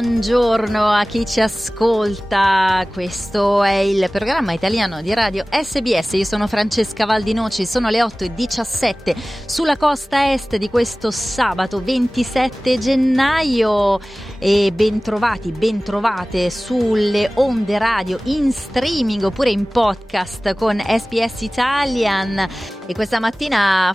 Buongiorno a chi ci ascolta, questo è il programma italiano di radio SBS, io sono Francesca Valdinoci, sono le 8.17 sulla costa est di questo sabato 27 gennaio. E bentrovati, bentrovate sulle onde radio in streaming oppure in podcast con SBS Italian. E questa mattina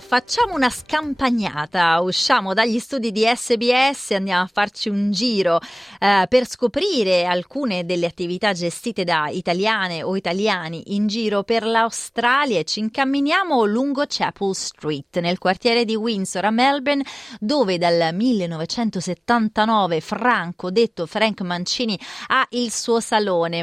facciamo una scampagnata, usciamo dagli studi di SBS e andiamo a farci un giro eh, per scoprire alcune delle attività gestite da italiane o italiani in giro per l'Australia ci incamminiamo lungo Chapel Street nel quartiere di Windsor a Melbourne dove dal 1979 Franco, detto Frank Mancini, ha il suo salone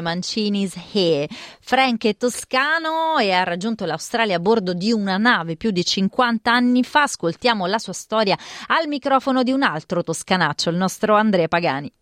Mancini's Hair. Frank è toscano e ha raggiunto l'Australia a bordo di una nave più di 50 anni fa. Ascoltiamo la sua storia al microfono di un altro toscanaccio, il nostro Andrea Pagani.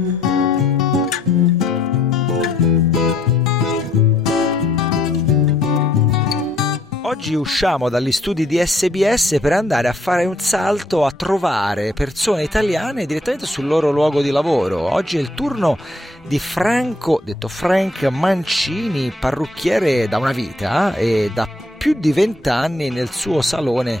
Oggi usciamo dagli studi di SBS per andare a fare un salto a trovare persone italiane direttamente sul loro luogo di lavoro. Oggi è il turno di Franco, detto Frank Mancini, parrucchiere da una vita e da più di vent'anni nel suo salone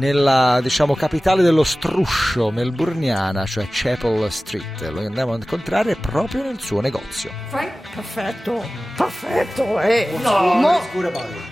nella diciamo, capitale dello struscio melburniana, cioè Chapel Street. Lo andiamo a incontrare proprio nel suo negozio. Frank, perfetto, perfetto. Eh. No, Mo-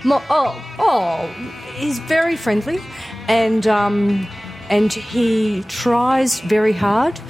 mo- oh, oh, he's very friendly, and um, and he tries very hard,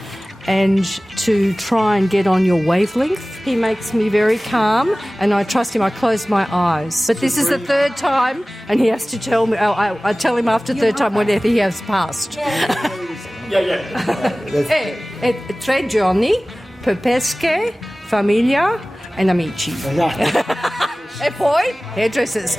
and to try and get on your wavelength. He makes me very calm, and I trust him. I close my eyes. But this is the third time, and he has to tell me. oh, I, I tell him after the third time whenever he has passed. Yeah, yeah. Eh, eh, tre giorni per pesche, famiglia and amici. e poi hairdressers.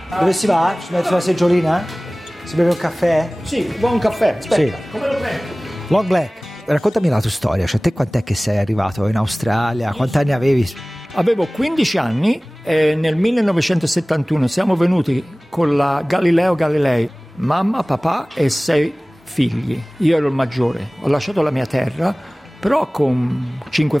Dove si va? Si mette sulla seggiolina? Si beve un caffè? Sì, vuoi un caffè? Aspetta, Sì. come lo prendi? Long Black. Raccontami la tua storia, cioè te quant'è che sei arrivato in Australia? Quanti anni avevi? Avevo 15 anni e nel 1971 siamo venuti con la Galileo Galilei, mamma, papà e sei figli. Io ero il maggiore. Ho lasciato la mia terra, però con cinque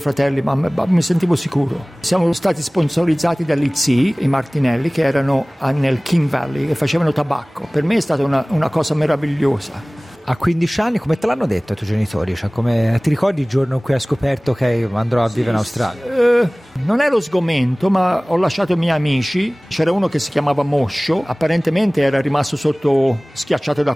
fratelli, e papà, mi sentivo sicuro. Siamo stati sponsorizzati dagli zii, i Martinelli, che erano a- nel King Valley e facevano tabacco. Per me è stata una, una cosa meravigliosa. A 15 anni, come te l'hanno detto i tuoi genitori? Cioè, come, ti ricordi il giorno in cui hai scoperto che andrò a vivere in Australia? Eh, non ero sgomento, ma ho lasciato i miei amici. C'era uno che si chiamava Moscio, apparentemente era rimasto sotto schiacciato da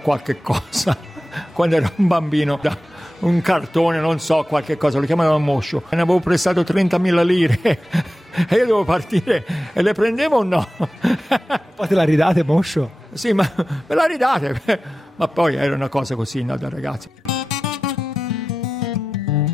qualche cosa quando era un bambino. Da un cartone, non so, qualche cosa, lo chiamavano Moscio. Ne avevo prestato 30.000 lire e io dovevo partire e le prendevo o no? Poi te la ridate, Moscio? sì, ma me la ridate. ma poi era una cosa così, no, da ragazzi.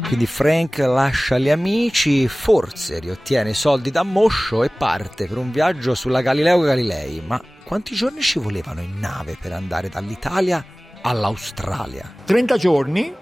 Quindi Frank lascia gli amici, forse riottiene i soldi da Moscio e parte per un viaggio sulla Galileo Galilei. Ma quanti giorni ci volevano in nave per andare dall'Italia all'Australia? 30 giorni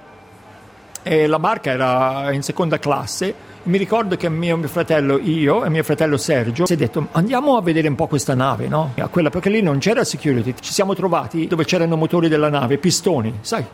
e la barca era in seconda classe. Mi ricordo che mio, mio fratello, io e mio fratello Sergio, si è detto andiamo a vedere un po' questa nave, no? A quella, perché lì non c'era security. Ci siamo trovati dove c'erano motori della nave, pistoni, sai?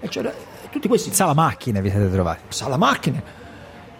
E c'era tutti questi Sa la macchina vi siete trovati. sala macchine.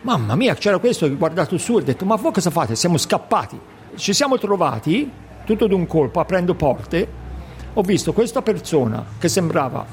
Mamma mia, c'era questo che ha guardato su e ha detto: Ma voi cosa fate? Siamo scappati. Ci siamo trovati tutto d'un colpo aprendo porte. Ho visto questa persona che sembrava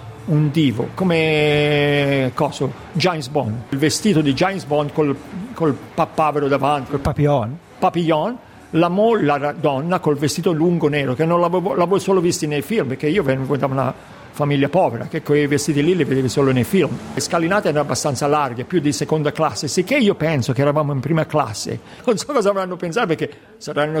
un divo, come coso, James Bond, il vestito di James Bond col, col pappavero davanti, Col papillon? papillon, la, mo- la donna col vestito lungo nero, che non l'avevo, l'avevo solo visti nei film, perché io vengo da una famiglia povera, che quei vestiti lì li vedevi solo nei film. Le scalinate erano abbastanza larghe, più di seconda classe, sicché io penso che eravamo in prima classe. Non so cosa avranno pensato, perché saranno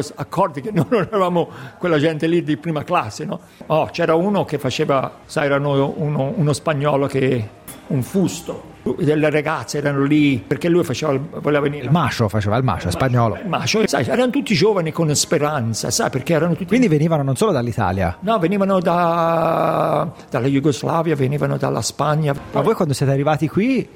accorti che noi non eravamo quella gente lì di prima classe, no? Oh, c'era uno che faceva, sai, era uno, uno- uno spagnolo che un fusto. Delle ragazze erano lì perché lui faceva, voleva venire. Il macio faceva il macio, spagnolo. Il macio, sai, erano tutti giovani con speranza, sai, perché erano tutti. Quindi venivano non solo dall'Italia. No, venivano da, dalla Jugoslavia, venivano dalla Spagna. Ma voi quando siete arrivati qui,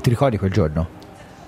ti ricordi quel giorno?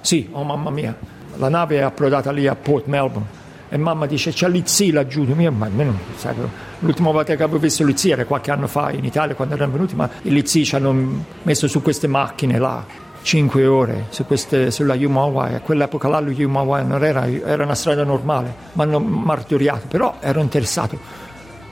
Sì, oh mamma mia, la nave è approdata lì a Port Melbourne e mamma dice c'è l'Izzi laggiù, mia, ma almeno, sai, l'ultima volta che avevo visto l'Izzi era qualche anno fa in Italia quando erano venuti, ma l'Izzi ci hanno messo su queste macchine là, 5 ore su queste, sulla Yumawai, a quell'epoca là la Yumawai non era, era una strada normale, mi hanno martoriato, però ero interessato.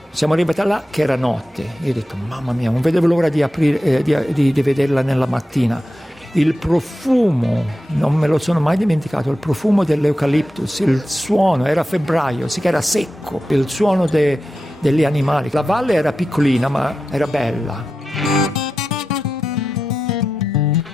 Siamo arrivati là che era notte, io ho detto mamma mia, non vedevo l'ora di, aprire, eh, di, di, di vederla nella mattina il profumo, non me lo sono mai dimenticato, il profumo dell'eucaliptus, il suono, era febbraio, sì che era secco, il suono de, degli animali. La valle era piccolina ma era bella.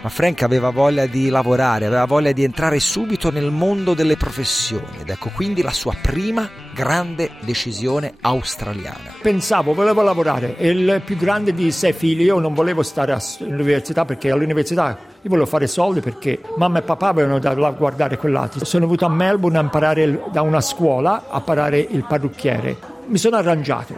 Ma Frank aveva voglia di lavorare, aveva voglia di entrare subito nel mondo delle professioni ed ecco quindi la sua prima grande decisione australiana. Pensavo, volevo lavorare, il più grande di sei figli, io non volevo stare all'università perché all'università io volevo fare soldi perché mamma e papà avevano da guardare quell'altro. Sono venuto a Melbourne a imparare da una scuola a imparare il parrucchiere. Mi sono arrangiato.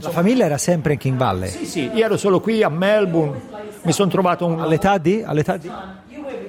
La famiglia era sempre in King Valley? Sì, sì, io ero solo qui a Melbourne. Mi sono trovato un... All'età di? All'età di?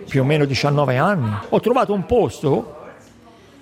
Più o meno 19 anni. Ho trovato un posto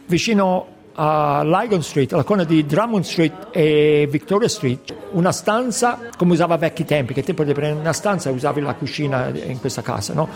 vicino a Lygon Street, alla corona di Drummond Street e Victoria Street, una stanza come usava a vecchi tempi, che te potevi prendere una stanza e usavi la cucina in questa casa, no?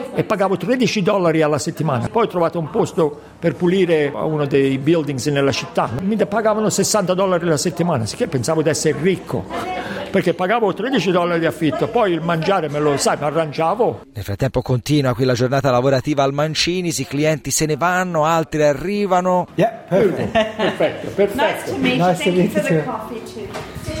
E pagavo 13 dollari alla settimana. Poi ho trovato un posto per pulire uno dei buildings nella città, mi pagavano 60 dollari alla settimana, sicché pensavo di essere ricco perché pagavo 13 dollari di affitto, poi il mangiare me lo sai, mi arrangiavo. Nel frattempo continua qui la giornata lavorativa al Mancini, i clienti se ne vanno, altri arrivano. Yeah, perfetto. perfetto, perfetto. Nice to meet you. Nice to Thank you meet for you coffee too. See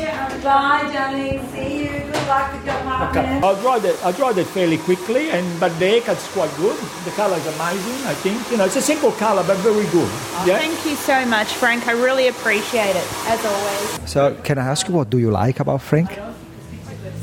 you. Bye, darling. See you. Good luck with your Okay. partner. I'll draw it. I'll draw it fairly quickly, and but the haircut's quite good. The color is amazing. I think you know it's a simple color, but very good. Yeah. Thank you so much, Frank. I really appreciate it, as always. So, can I ask you what do you like about Frank?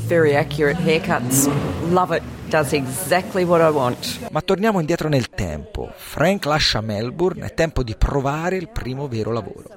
very accurate haircuts. Love it. Does exactly what I want. Ma torniamo indietro nel tempo. Frank lascia Melbourne, è tempo di provare il primo vero lavoro.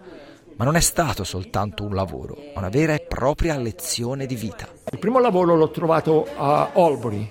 Ma non è stato soltanto un lavoro, ma una vera e propria lezione di vita. Il primo lavoro l'ho trovato a Albury.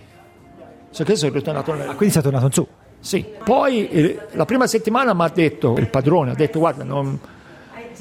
So che sono ritornato nel... Ah, quindi sei tornato in su? Sì. Poi eh, la prima settimana mi ha detto il padrone, ha detto guarda non,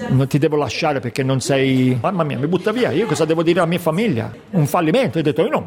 non ti devo lasciare perché non sei... Mamma mia, mi butta via, io cosa devo dire alla mia famiglia? Un fallimento. Ho detto io no,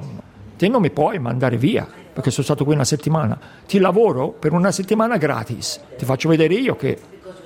te non mi puoi mandare via perché sono stato qui una settimana. Ti lavoro per una settimana gratis. Ti faccio vedere io che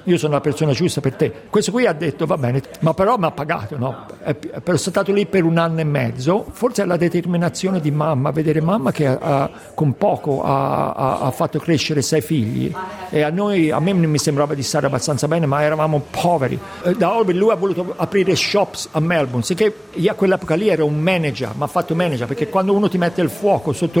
io sono la persona giusta per te. Questo qui ha detto va bene, ma però mi ha pagato, no? È, è stato lì per un anno e mezzo, forse è la determinazione di mamma, vedere mamma che ha, con poco ha, ha- ha fatto crescere sei figli e a noi, a me mi sembrava di stare abbastanza bene, ma eravamo poveri. Eh, Da Albury lui ha voluto aprire shops a Melbourne, sicché io a quell'epoca lì ero un manager, mi ha fatto manager, perché quando uno ti mette il fuoco sotto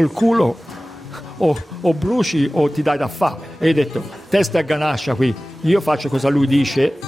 il culo o, o bruci o ti dai da fa. E hai detto, testa e ganascia qui, io faccio cosa lui dice.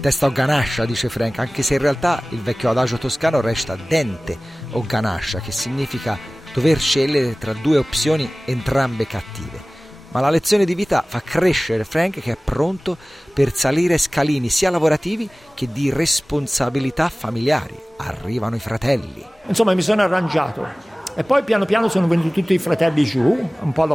Testa o ganascia, dice Frank, anche se in realtà il vecchio adagio toscano resta dente o ganascia, che significa dover scegliere tra due opzioni entrambe cattive. Ma la lezione di vita fa crescere Frank che è pronto per salire scalini sia lavorativi che di responsabilità familiari. Arrivano i fratelli. Insomma, mi sono arrangiato. E poi piano piano sono venuti tutti i fratelli giù, un po' alla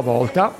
volta,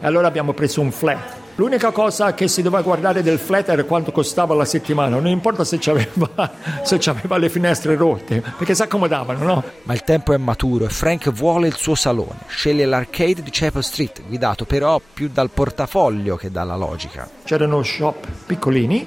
e allora abbiamo preso un flat. L'unica cosa che si doveva guardare del flat era quanto costava la settimana, non importa se c'aveva, se c'aveva le finestre rotte, perché si accomodavano, no? Ma il tempo è maturo e Frank vuole il suo salone. Sceglie l'arcade di Chapel Street, guidato però più dal portafoglio che dalla logica. C'erano shop piccolini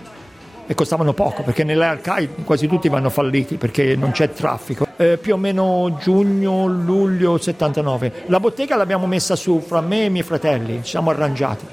e costavano poco perché nelle arcade quasi tutti vanno falliti perché non c'è traffico. Eh, più o meno giugno, luglio 79. La bottega l'abbiamo messa su fra me e i miei fratelli, ci siamo arrangiati.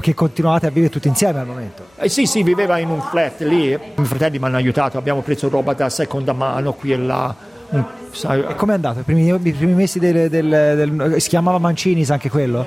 Che continuate a vivere tutti insieme al momento. Eh sì, sì, viveva in un flat lì, i miei fratelli mi hanno aiutato, abbiamo preso roba da seconda mano qui e là. E com'è andato? I primi, i primi mesi del, del- del- si chiamava Mancinis anche quello?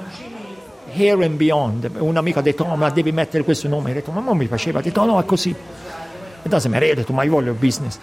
Here and Beyond. Un amico ha detto, oh, ma devi mettere questo nome. Ho detto, ma non mi piaceva. Ha detto, no, no, è così. It doesn't matter, io ho detto ma io voglio il business.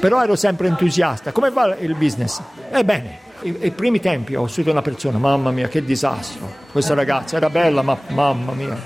Però ero sempre entusiasta. Come va il business? Ebbene, i, i primi tempi ho studiato una persona, mamma mia che disastro. Questa ragazza era bella ma mamma mia,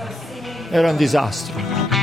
era un disastro.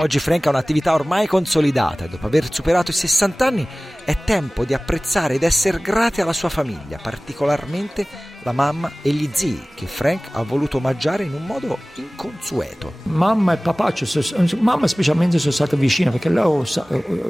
Oggi Frank ha un'attività ormai consolidata. E dopo aver superato i 60 anni è tempo di apprezzare ed essere grati alla sua famiglia, particolarmente la mamma e gli zii che Frank ha voluto omaggiare in un modo inconsueto. Mamma e papà, mamma specialmente sono stata vicina perché lei,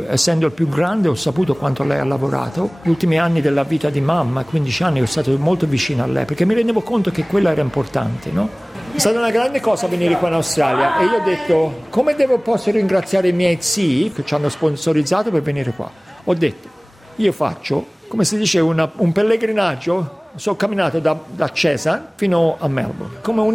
essendo il più grande, ho saputo quanto lei ha lavorato. Gli ultimi anni della vita di mamma, 15 anni, ho stato molto vicino a lei perché mi rendevo conto che quella era importante, no? È stata una grande cosa venire qua in Australia e io ho detto come devo, posso ringraziare i miei zii che ci hanno sponsorizzato per venire qua. Ho detto io faccio, come si dice, una, un pellegrinaggio sono camminato da, da Cesa fino a Melbourne come un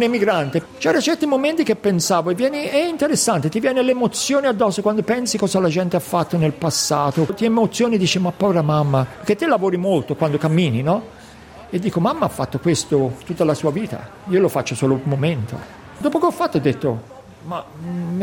emigrante. C'erano certi momenti che pensavo, e vieni, è interessante, ti viene l'emozione addosso quando pensi cosa la gente ha fatto nel passato, ti emozioni e dici ma povera mamma, perché te lavori molto quando cammini, no? E dico mamma ha fatto questo tutta la sua vita, io lo faccio solo un momento. Dopo che ho fatto ho detto ma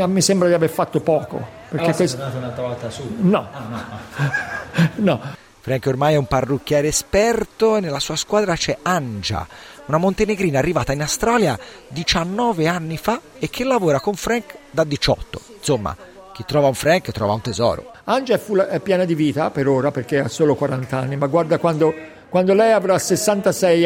mi sembra di aver fatto poco. Perché allora questo... un'altra volta su? No. Ah, no. no. Frank ormai è un parrucchiere esperto e nella sua squadra c'è Anja, una montenegrina arrivata in Australia 19 anni fa e che lavora con Frank da 18. Insomma, chi trova un Frank trova un tesoro. Anja è, full, è piena di vita per ora perché ha solo 40 anni, ma guarda quando, quando lei avrà 66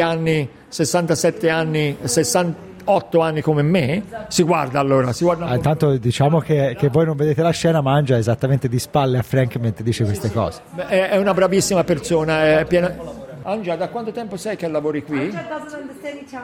anni, 67 anni, 60 8 anni come me, si guarda allora. Si guarda ah, intanto diciamo che, che, voi non vedete la scena, mangia esattamente di spalle a Frank mentre dice queste cose. È, è una bravissima persona, è piena... Angia, da quanto tempo sei che lavori qui?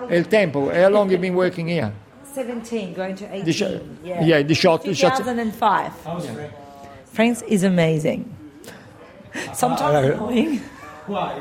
È il tempo, how long have you been working here? 17, going to 18. Dici- yeah. 18, 18. 2005. Frank is amazing. Sometimes annoying. Why?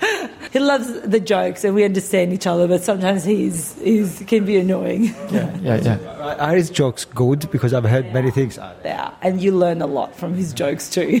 he loves the jokes and we understand each other, but sometimes he's, he's can be annoying. Yeah, yeah, yeah. Are his jokes good? Because I've heard many things. Yeah, and you learn a lot from his jokes too.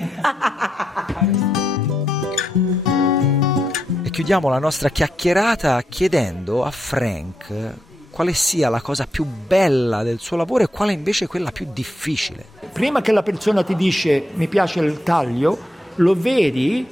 e chiudiamo la nostra chiacchierata chiedendo a Frank quale sia la cosa più bella del suo lavoro e quale invece quella più difficile. Prima che la persona ti dice mi piace il taglio, lo vedi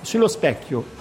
sullo specchio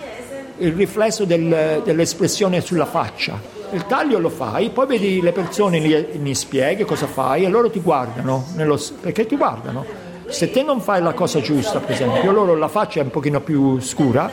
il riflesso del, dell'espressione sulla faccia. Il taglio lo fai, poi vedi le persone, gli spieghi cosa fai e loro ti guardano, nello, perché ti guardano. Se te non fai la cosa giusta, per esempio, loro la faccia è un pochino più scura,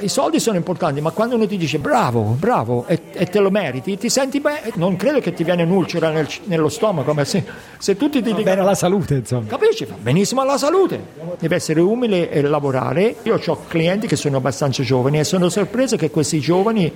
i soldi sono importanti, ma quando uno ti dice bravo, bravo e, e te lo meriti, ti senti bene, non credo che ti viene un'ulcera nel, nello stomaco, ma se, se tutti ti dicono... bene alla salute, insomma. Capisci? Va benissimo alla salute. Deve essere umile e lavorare. Io ho clienti che sono abbastanza giovani e sono sorpreso che questi giovani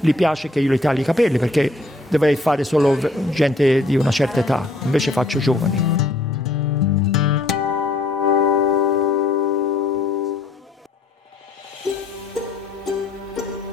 gli piace che io gli tagli i capelli perché dovrei fare solo gente di una certa età, invece faccio giovani.